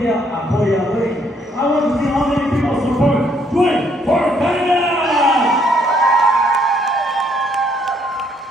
here and go your way. I want to see how many people support. Do for Canada!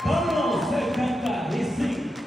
Colonel Sekanta, he sings,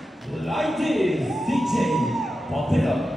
Light is DJ, popular.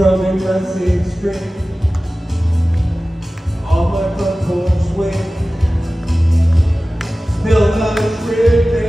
strumming my same string. All my front porch swing. Still not a trip.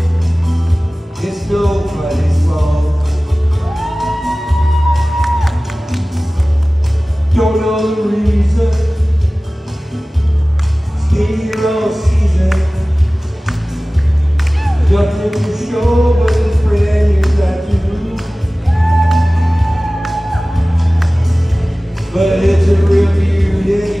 But it's a real beauty.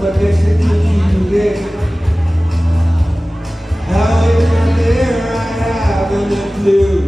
But it's a beauty. How it got there, I haven't a clue.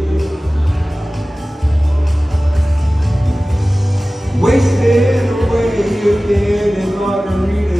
Wasted away again in margarita.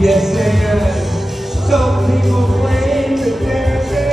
Yes, they. Some people blame the there's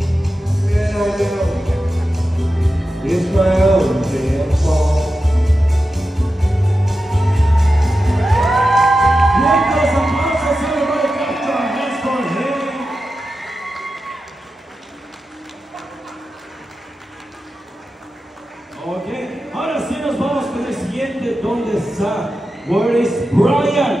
Ok, ahora sí nos vamos con el siguiente. ¿Dónde está? Where is Brian?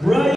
Brian.